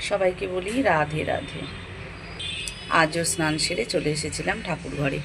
সবাইকে বলি রাধে রাধে। আজও স্নান সেরে চলে এসেছিলাম ঠাকুর ঘরে।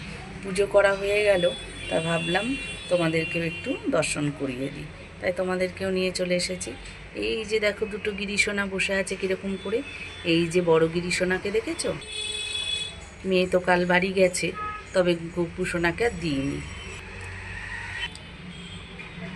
পুজো করা হয়ে গেল, তা ভাবলাম তোমাদেরকেও একটু দর্শন করিয়ে দিই। তাই তোমাদেরকেও নিয়ে চলে এসেছি। এই যে দেখো দুটো গিরিশোনা বসে আছে কীরকম করে। এই যে বড় গিরিশোনাকে দেখেছ? মেয়ে তো কাল বাড়ি গেছে, তবে গপু সোনাকে আর দিইনি।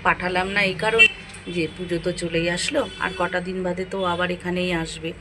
পাঠালাম না এই কারণ। যে পুজো তো চলেই আসলো, আর কটা দিন বাদে তো আবার এখানেই আসবে।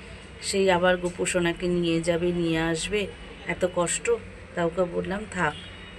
সেই আবার গোপোষণাকে নিয়ে যাবে, নিয়ে আসবে। এত কষ্ট। তা ওকে বললাম, থাক,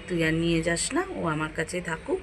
তুই আর নিয়ে যাস না, ও আমার কাছে থাকুক।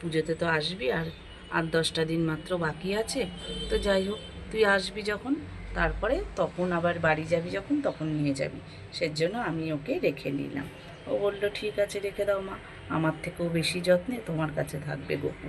পুজোতে তো আসবি, আর আর দশটা দিন মাত্র বাকি আছে। তো যাই হোক, তুই আসবি যখন, তারপরে তখন আবার বাড়ি যাবি যখন, তখন নিয়ে যাবি। সেজন্য আমি ওকে রেখে নিলাম ও বলল, ঠিক আছে, রেখে দাও মা। আমার থেকেও বেশি যত্নে তোমার কাছে থাকবে গপু।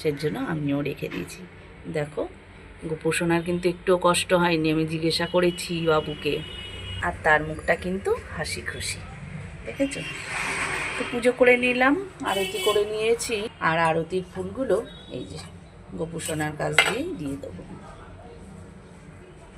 সেজন্য আমিও রেখে দিয়েছি। দেখো গোপোষণার কিন্তু একটুও কষ্ট হয়নি, আমি জিজ্ঞাসা করেছি বাবুকে। আর তার মুখটা কিন্তু হাসি খুশি দেখেছ? তো পুজো করে নিলাম, আরতি করে নিয়েছি। আর আরতির ফুলগুলো এই যে গোপুসোনার কাছ দিয়েই দিয়ে দেবো।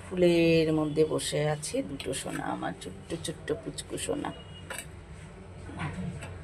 ফুলের মধ্যে বসে আছে দুটো সোনা, আমার ছোট্ট ছোট্ট পুচকু সোনা।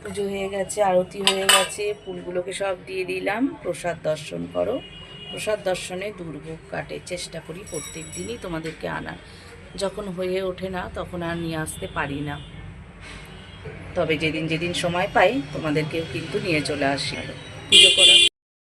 পুজো হয়ে গেছে, আরতি হয়ে গেছে, ফুলগুলোকে সব দিয়ে দিলাম। প্রসাদ দর্শন করো। প্রসাদ দর্শনে দুর্ভোগ কাটে, চেষ্টা করি প্রত্যেক দিনই তোমাদেরকে আনার। যখন হয়ে ওঠে না, তখন আর নিয়ে আসতে পারি না। তবে যেদিন যেদিন সময় পাই, তোমাদেরকেও কিন্তু নিয়ে চলে আসি। পুজো করা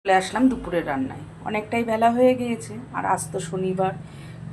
চলে আসলাম দুপুরের রান্নায়। অনেকটাই বেলা হয়ে গিয়েছে, আর আজ তো শনিবার,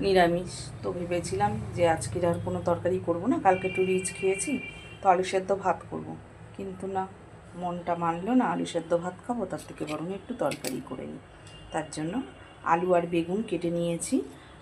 নিরামিষ। তো ভেবেছিলাম যে আজকের আর কোনো তরকারি করব না, কালকে একটু রিচ খেয়েছি, তো আলু সেদ্ধ ভাত করব। কিন্তু না, মনটা মানলো না, আলু সেদ্ধ ভাত খাব, তার থেকে বরং একটু তরকারি করে নিই। তার জন্য আলু আর বেগুন কেটে নিয়েছি।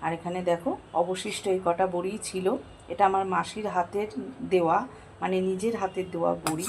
আর এখানে দেখো, অবশিষ্ট এই কটা বড়ি ছিল। এটা আমার মাসির হাতের দেওয়া মানে নিজের হাতের দেওয়া বড়ি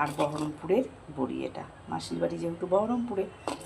আর বহরমপুরের বড়ি এটা। মাসির বাড়ি যেহেতু বহরমপুরে,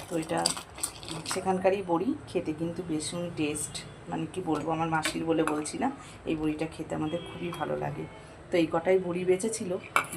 তো এটা সেখানকারই বড়ি। খেতে কিন্তু ভীষণ টেস্ট মানে কি বলব, আমার মাসির বলে বলছি না, এই বড়িটা খেতে আমাদের খুবই ভালো লাগে। তো এই কটাই বড়ি বেঁচেছিল।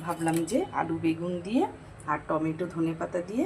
ভাবলাম যে আলু বেগুন দিয়ে আর টমেটো ধনে পাতা দিয়ে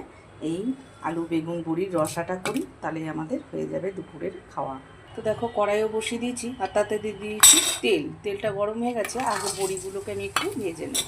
এই আলু বেগুন বড়ির রসাটা করি, তাহলে আমাদের হয়ে যাবে দুপুরের খাওয়া। তো দেখো কড়াইও বসিয়ে দিয়েছি আর তাতে দিয়ে দিয়েছি তেল। তেলটা গরম হয়ে গেছে, আগে বড়িগুলোকে আমি একটু ভেজে নেব।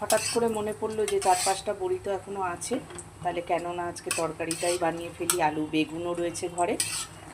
হঠাৎ করে মনে পড়ল যে চার পাঁচটা বড়ি তো এখনও আছে, তাহলে কেন না আজকে তরকারিটাই বানিয়ে ফেলি। আলু বেগুনও রয়েছে ঘরে,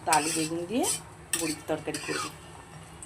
তো আলু বেগুন দিয়ে বড়ির তরকারি করব।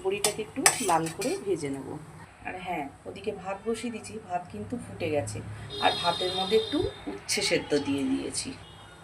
বড়িটাকে একটু লাল করে ভেজে নেব। আর হ্যাঁ ওদিকে ভাত বসিয়ে দিয়েছি ভাত কিন্তু ফুটে গেছে। আর ভাতের মধ্যে একটু উচ্ছে সেদ্ধ দিয়ে দিয়েছি।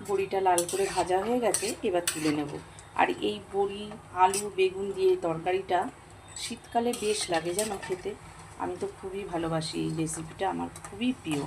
বড়িটা লাল করে ভাজা হয়ে গেছে এবার তুলে নেব। আর এই বড়ি আলু বেগুন দিয়ে তরকারিটা শীতকালে বেশ লাগে জানো খেতে। আমি তো খুবই ভালোবাসি এই রেসিপিটা আমার খুবই প্রিয়।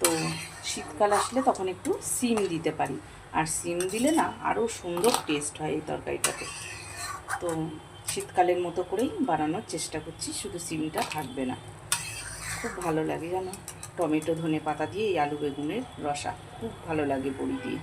তো শীতকাল আসলে তখন একটু সিম দিতে পারি। আর সিম দিলে না আরও সুন্দর টেস্ট হয় এই তরকারিটাতে। তো শীতকালের মতো করেই বানানোর চেষ্টা করছি, শুধু সিমটা থাকবে না। খুব ভালো লাগে জানো, টমেটো, ধনে পাতা দিয়ে এই আলু বেগুনের রসা, খুব ভালো লাগে বড়ি দিয়ে।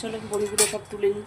চলো বড়িগুলো সব তুলে নিই।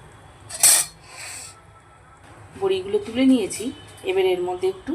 বড়িগুলো তুলে নিয়েছি, এবার এর মধ্যে একটু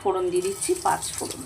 ফোড়ন দিয়ে দিচ্ছি পাঁচ ফোড়ন।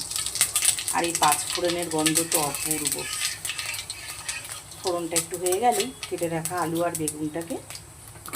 আর এই পাঁচ ফোড়নের গন্ধ তো অপূর্ব। ফোড়নটা একটু হয়ে গেলেই কেটে রাখা আলু আর বেগুনটাকে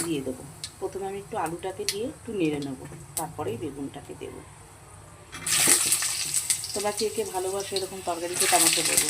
দিয়ে দেবো। প্রথমে আমি একটু আলুটাকে দিয়ে একটু নেড়ে নেব। তারপরেই বেগুনটাকে দেবো। তোমরা কে কে ভালোবাসো এরকম তরকারি খেতে আমাকে বলো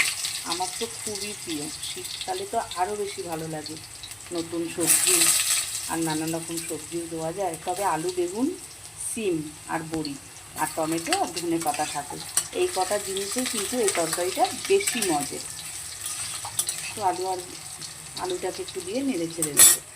আমার তো খুবই প্রিয়। শীতকালে তো আরও বেশি ভালো লাগে। নতুন সবজি আর নানান রকম সবজিও দেওয়া যায়। তবে আলু, বেগুন, সিম আর বড়ি আর টমেটো আর ধনে পাতা থাকে। এই কটা জিনিসেই কিন্তু এই তরকারিটা বেশি মজে। তো আলু আর আলুটাকে একটু দিয়ে নেড়ে ছেড়ে নেব।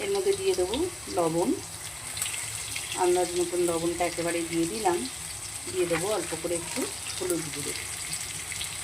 এর মধ্যে দিয়ে দেবো লবণ। আন্দাজ মতন লবণটা একেবারে দিয়ে দিলাম। দিয়ে দেবো অল্প করে একটু হলুদ গুঁড়ো।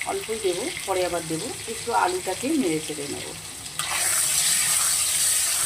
অল্পই দেবো, পরে আবার দেবো। একটু আলুটাকে মেরে চেড়ে নেব।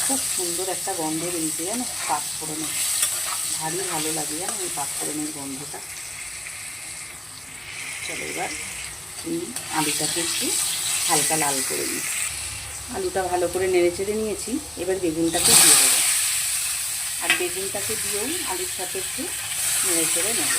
খুব সুন্দর একটা গন্ধ বেরিয়েছে জানো, পাঁচফোড়নের। ভারী ভালো লাগে জানো ওই পাঁচফোড়নের গন্ধটা। চলো এবার আলুটাকে একটু হালকা লাল করে নিই আলুটা ভালো করে নেড়ে চেড়ে নিয়েছি। এবার বেগুনটাকে দিয়ে দেবো। আর বেগুনটাকে দিয়েও আলুর সাথে একটু নেড়ে চেড়ে নেব।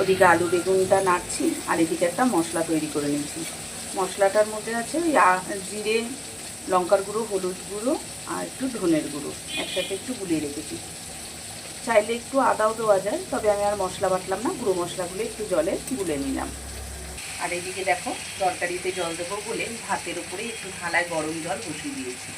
ওদিকে আলু বেগুনটা নাড়ছি, আর এদিকে একটা মশলা তৈরি করে নিয়েছি। মশলাটার মধ্যে আছে ওই জিরে, লঙ্কার গুঁড়ো, হলুদ গুঁড়ো, আর একটু ধনের গুঁড়ো। একসাথে একটু গুলিয়ে রেখেছি। চাইলে একটু আদাও দেওয়া যায়, তবে আমি আর মশলা বাটলাম না, গুঁড়ো মশলাগুলো একটু জলে গুলে নিলাম। আর এদিকে দেখো, তরকারিতে জল দেবো বলে ভাতের উপরে একটু থালায় গরম জল বসিয়ে দিয়েছি।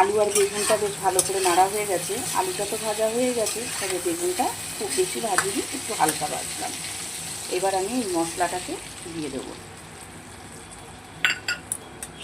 আলু আর বেগুনটা বেশ ভালো করে নাড়া হয়ে গেছে। আলুটা তো ভাজা হয়ে গেছে, তবে বেগুনটা খুব বেশি ভাজিনি, একটু হালকা ভাজলাম। এবার আমি এই মশলাটাকে দিয়ে দেবো।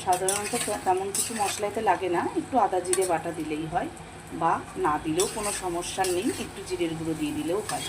সাধারণত তেমন কিছু মশলাতে লাগে না, একটু আদা জিরে বাটা দিলেই হয়। বা না দিলেও কোনো সমস্যা নেই, একটু জিরের গুঁড়ো দিয়ে দিলেও হয়।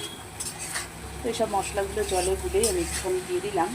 তো এইসব মশলাগুলো জলে গুলেই আমি একটু দিয়ে দিলাম।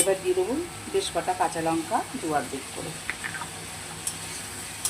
এবার দিয়ে দেবো বেশ কটা কাঁচা লঙ্কা দুয়ার দিক করে।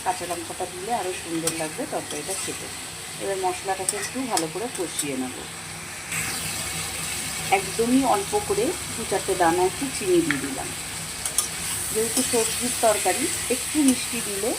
কাঁচা লঙ্কাটা দিলে আরও সুন্দর লাগবে, তরকারিটা খেতে। এবার মশলাটাকে একটু ভালো করে কষিয়ে নেব। একদমই অল্প করে দু চারটে দানা একটু চিনি দিয়ে দিলাম। যেহেতু সবজির তরকারি, একটু মিষ্টি দিলে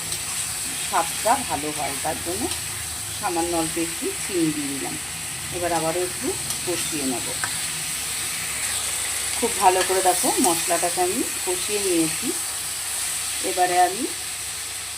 স্বাদটা ভালো হয়, তার জন্য সামান্য অল্প একটু চিনি দিয়ে দিলাম। এবার আবারও একটু কষিয়ে নেব। খুব ভালো করে দেখো মশলাটাকে আমি কষিয়ে নিয়েছি। এবারে আমি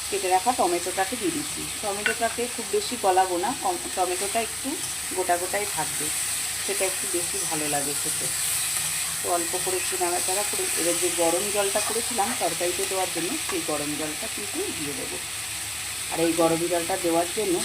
কেটে রাখা টমেটোটাকে দিয়ে দিচ্ছি। টমেটোটাকে খুব বেশি গলাবো না টমেটোটা একটু গোটা গোটাই থাকবে। সেটা একটু বেশি ভালো লাগে খেতে। তো অল্প করে একটু নাড়াচাড়া করে, এবার যে গরম জলটা করেছিলাম তরকারিতে দেওয়ার জন্য সেই গরম জলটা কিন্তু দিয়ে দেবো। আর এই গরম জলটা দেওয়ার জন্য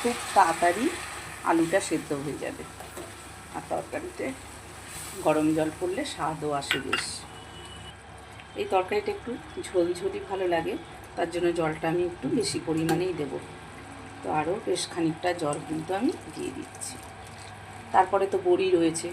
খুব তাড়াতাড়ি আলুটা সেদ্ধ হয়ে যাবে। আর তরকারিতে গরম জল পড়লে স্বাদও আসে বেশ। এই তরকারিটা একটু ঝোলঝোলি ভালো লাগে, তার জন্য জলটা আমি একটু বেশি পরিমাণেই দেবো। তো আরও বেশ খানিকটা জল কিন্তু আমি দিয়ে দিচ্ছি। তারপরে তো বড়ি রয়েছে,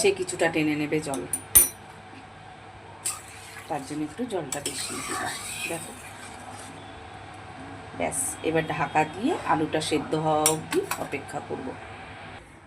সে কিছুটা টেনে নেবে জল। তার জন্য একটু জলটা বেশি দিলাম দেখো। ব্যাস, এবার ঢাকা দিয়ে আলুটা সেদ্ধ হওয়া অবধি অপেক্ষা করব।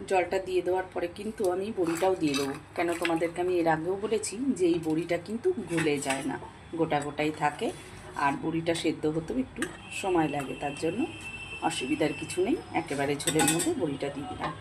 জলটা দিয়ে দেওয়ার পরে কিন্তু আমি বড়িটাও দিয়ে দেবো। কেন তোমাদেরকে আমি এর আগেও বলেছি যে এই বড়িটা কিন্তু গলে যায় না, গোটা গোটাই থাকে। আর বড়িটা সেদ্ধ হতেও একটু সময় লাগে, তার জন্য অসুবিধার কিছু নেই, একেবারে ঝোলের মধ্যে বড়িটা দিয়ে দিলাম।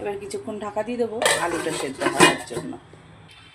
এবার কিছুক্ষণ ঢাকা দিয়ে দেবো আলুটা সেদ্ধ হওয়ার জন্য।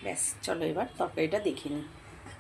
ব্যাস, চলো এবার তরকারিটা দেখে নিই।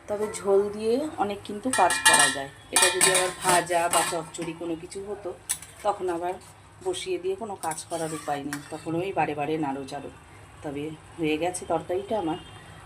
তবে ঝোল দিয়ে অনেক কিন্তু কাজ করা যায়। এটা যদি আবার ভাজা বা চচ্চড়ি কোনো কিছু হতো, তখন আবার বসিয়ে দিয়ে কোনো কাজ করার উপায় নেই। তখন ওই বারে বারে নাড়ো চাড়ো তবে হয়ে গেছে তরকারিটা আমার।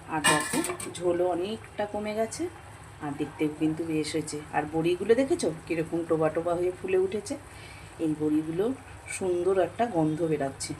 আর দেখো, ঝোলও অনেকটা কমে গেছে আর দেখতেও কিন্তু বেশ হয়েছে। আর বড়িগুলো দেখেছ? কীরকম টোবা টোবা হয়ে ফুলে উঠেছে। এই বড়িগুলো সুন্দর একটা গন্ধ বেরাচ্ছে।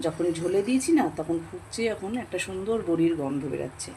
যখন ঝোলে দিয়েছি না, তখন ফুটছে এখন একটা সুন্দর বড়ির গন্ধ বেরাচ্ছে।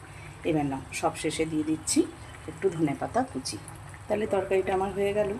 এবার না সব শেষে দিয়ে দিচ্ছি একটু ধনে পাতা কুচি। তাহলে তরকারিটা আমার হয়ে গেল।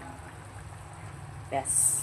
ব্যাস।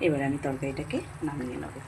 এবার আমি তরকারিটাকে নামিয়ে নেব।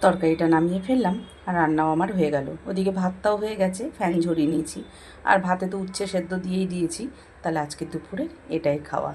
তরকারিটা নামিয়ে ফেললাম আর রান্নাও আমার হয়ে গেল। ওদিকে ভাতটাও হয়ে গেছে, ফ্যান ঝরিয়ে নিয়েছি। আর ভাতে তো উচ্ছে সেদ্ধ দিয়েই দিয়েছি, তাহলে আজকে দুপুরে এটাই খাওয়া।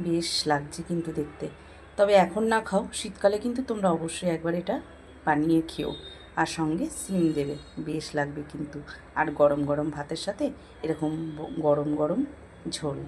বেশ লাগছে কিন্তু দেখতে। তবে এখন না খাও, শীতকালে কিন্তু তোমরা অবশ্যই একবার এটা বানিয়ে খেও। আর সঙ্গে সিম দেবে। বেশ লাগবে কিন্তু। আর গরম গরম ভাতের সাথে এরকম গরম গরম ঝোল।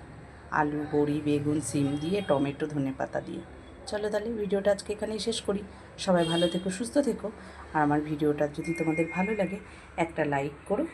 আলু, বড়ি, বেগুন, সিম দিয়ে, টমেটো, ধনে পাতা দিয়ে। চলো তাহলে ভিডিওটা আজকে এখানেই শেষ করি। সবাই ভালো থেকো, সুস্থ থেকো। আর আমার ভিডিওটা যদি তোমাদের ভালো লাগে, একটা লাইক করো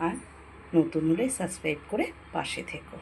আর নতুন হলে সাবস্ক্রাইব করে পাশে থেকো।